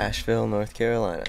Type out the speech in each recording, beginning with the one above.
Asheville, North Carolina.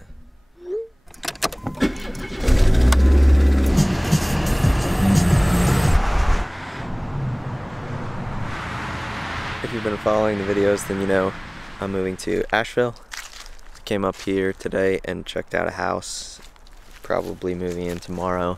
If you've been following the videos, then you know I'm moving to Asheville. Came up here today and checked out a house. Probably moving in tomorrow.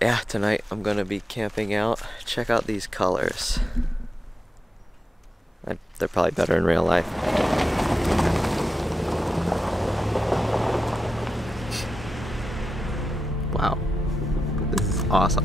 Yeah, tonight I'm gonna be camping out. Check out these colors. I, they're probably better in real life. Awesome.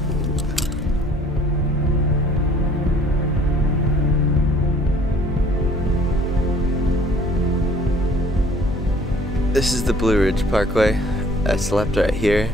This is the Blue Ridge Parkway. I slept right here,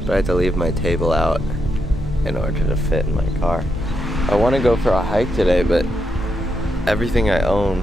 but I had to leave my table out in order to fit in my car. I want to go for a hike today, but everything I own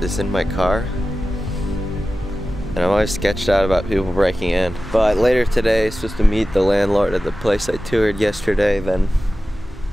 is in my car. And I'm always sketched out about people breaking in. But later today, supposed to meet the landlord at the place I toured yesterday, then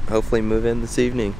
hopefully move in this evening.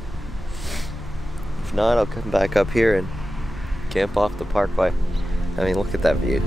If not, I'll come back up here and camp off the parkway. I mean, look at that view.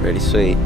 Pretty sweet.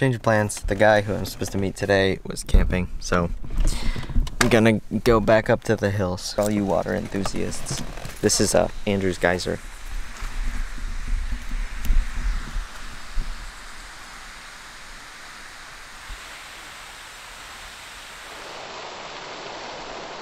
Change of plans. The guy who I'm supposed to meet today was camping, so I'm gonna go back up to the hills. All you water enthusiasts. This is uh, Andrews Geyser.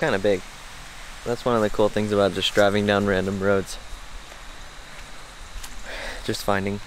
Kind of big. That's one of the cool things about just driving down random roads. Just finding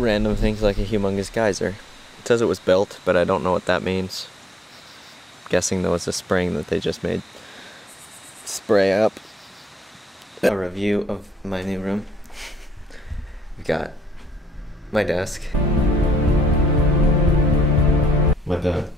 random things like a humongous geyser. It says it was built, but I don't know what that means. guessing though it's a spring that they just made spray up. A review of my new room. We got my desk, my bed,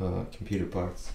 uh, computer parts,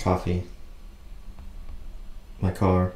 coffee, my car,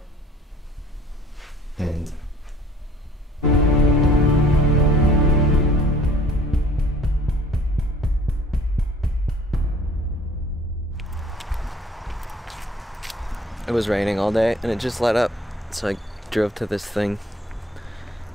it was raining all day and it just let up. So I drove to this thing.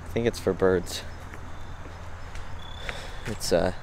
I think it's for birds. It's uh,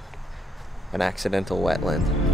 an accidental wetland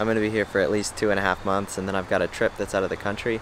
I'm gonna be here for at least two and a half months and then I've got a trip that's out of the country.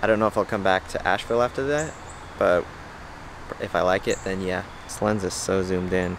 I don't know if I'll come back to Asheville after that, but if I like it, then yeah. This lens is so zoomed in.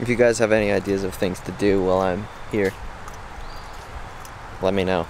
If you guys have any ideas of things to do while I'm here, let me know.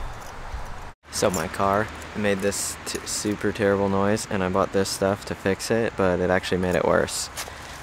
So my car made this super terrible noise and I bought this stuff to fix it, but it actually made it worse.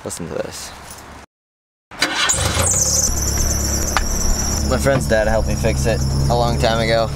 Listen to this. My friend's dad helped me fix it a long time ago.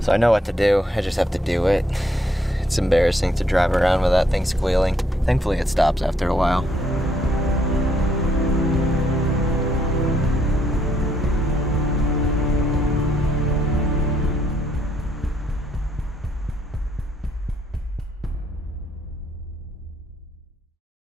So I know what to do, I just have to do it. It's embarrassing to drive around with that thing squealing. Thankfully it stops after a while.